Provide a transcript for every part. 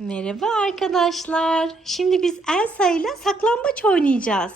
Merhaba arkadaşlar. Şimdi biz Elsa ile saklambaç oynayacağız.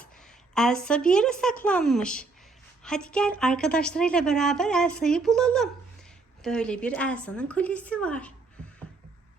Elsa bir yere saklanmış. Hadi gel arkadaşlarıyla beraber Elsa'yı bulalım. Böyle bir Elsa'nın kulesi var.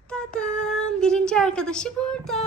Tadam! Birinci arkadaşı burada.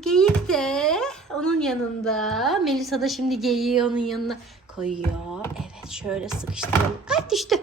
Geyik de onun yanında. Melisa da şimdi geyiği onun yanına koyuyor. Evet şöyle sıkıştıralım. Ay düştü.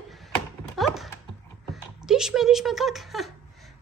Hop. Düşme düşme kalk. Hah.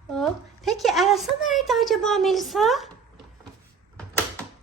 Hop. Peki Elsa nerede acaba Melisa?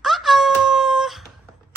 Aa!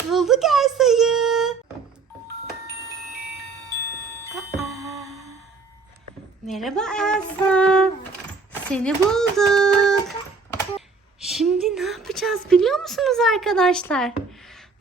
Bulduk Elsa'yı. Merhaba Elsa. Seni bulduk. Şimdi ne yapacağız biliyor musunuz arkadaşlar?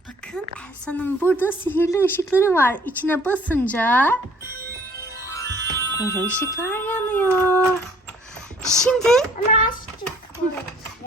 Bakın Elsa'nın burada sihirli ışıkları var. İçine basınca böyle ışıklar yanıyor. Şimdi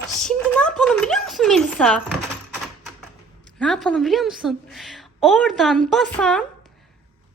Şimdi ne yapalım biliyor musun Melisa? Ne yapalım biliyor musun? Oradan basan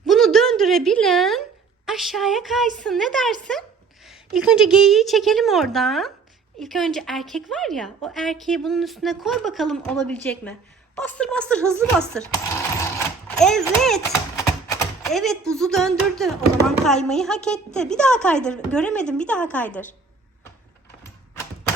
bunu döndürebilen aşağıya kaysın. Ne dersin? İlk önce geyiği çekelim oradan. İlk önce erkek var ya o erkeği bunun üstüne koy bakalım olabilecek mi? Bastır bastır hızlı bastır. Evet. Evet buzu döndürdü. O zaman kaymayı hak etti. Bir daha kaydır. Göremedim bir daha kaydır.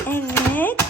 Evet.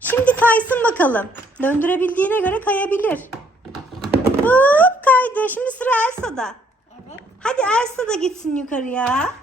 Şimdi kaysın bakalım. Döndürebildiğine göre kayabilir. Hop kaydı. Şimdi sıra Elsa'da. Evet. Hadi Elsa da gitsin yukarıya.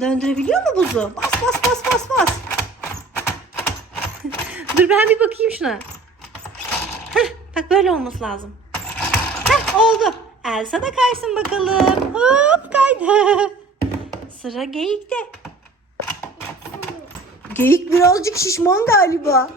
Döndürebiliyor mu buzu? Bas bas bas bas bas. Dur ben bir bakayım şuna. Heh, bak böyle olması lazım. Heh, oldu. Elsa da kaysın bakalım. Hop kaydı. Sıra geyikte. Geyik birazcık şişman galiba.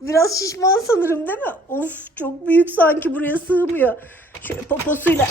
Biraz şişman sanırım değil mi? Of çok büyük sanki buraya sığmıyor. Şöyle poposuyla.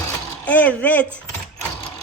Evet.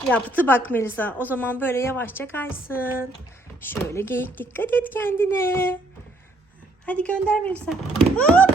Yaptı bak Melisa. O zaman böyle yavaşça kaysın. Şöyle geyik dikkat et kendine. Hadi gönder Melisa. Hop.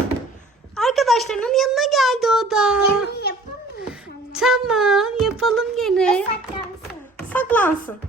Arkadaşlarının yanına geldi o da. Yapar mısın? Tamam yapalım gene. Saklansın. Saklansın.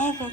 Evet.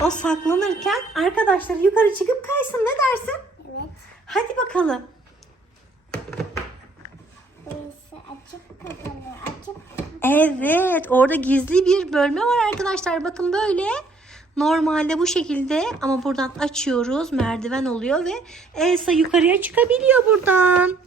O saklanırken arkadaşlar yukarı çıkıp kaysın. Ne dersin? Evet. Hadi bakalım. Evet, orada gizli bir bölme var arkadaşlar. Bakın böyle. Normalde bu şekilde ama buradan açıyoruz. Merdiven oluyor ve Elsa yukarıya çıkabiliyor buradan.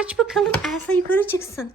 Aç bakalım Elsa yukarı çıksın.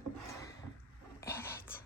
Evet.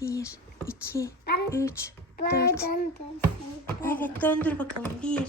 Bir, iki, Ben üç, dört. Evet döndür bakalım. Bir,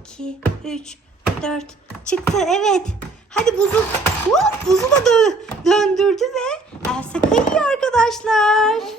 iki, üç, dört. Çıktı evet. Hadi buzu, Hop, buzu da dö- döndürdü ve Elsa kayıyor arkadaşlar.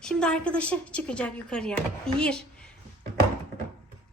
Şimdi arkadaşı çıkacak yukarıya. Bir.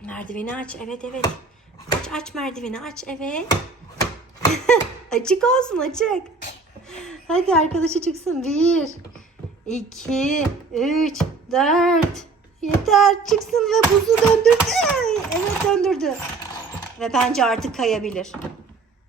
Merdiveni aç. Evet evet. Aç aç merdiveni aç. Evet. açık olsun açık. Hadi arkadaşı çıksın. Bir. İki, Üç. Dört. Yeter çıksın ve buzu döndürdü. Evet döndürdü. Ve bence artık kayabilir.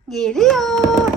Geliyor.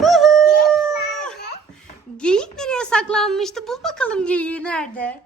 Geyik nereye saklanmıştı? Bul bakalım geyiği nerede?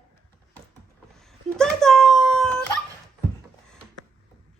Dada!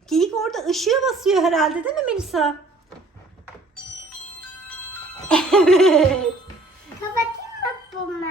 Geyik orada ışığa basıyor herhalde değil mi Melisa? Evet.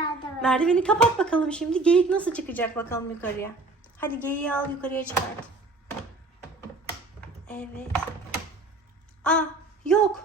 Bu merdiveni? Merdiveni kapat bakalım şimdi. Geyik nasıl çıkacak bakalım yukarıya. Hadi geyiği al yukarıya çıkart. Evet. Aa yok.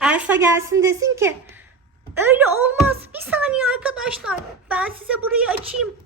Elsa gelsin desin ki öyle olmaz. Bir saniye arkadaşlar. Ben size burayı açayım.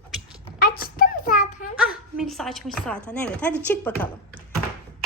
Açtım zaten. Ah Melisa açmış zaten. Evet hadi çık bakalım.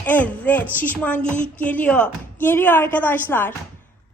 Evet şişman geyik geliyor. Geliyor arkadaşlar.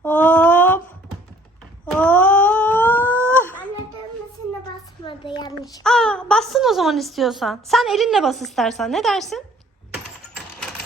Hop. Hop. Basmadı yanlış. Aa bassın o zaman istiyorsan. Sen elinle bas istersen. Ne dersin?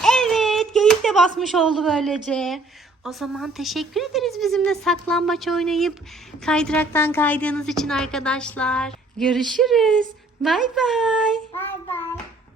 Evet geyik de basmış oldu böylece. O zaman teşekkür ederiz bizimle saklambaç oynayıp kaydıraktan kaydığınız için arkadaşlar. Görüşürüz. Bay bay. Bay bay.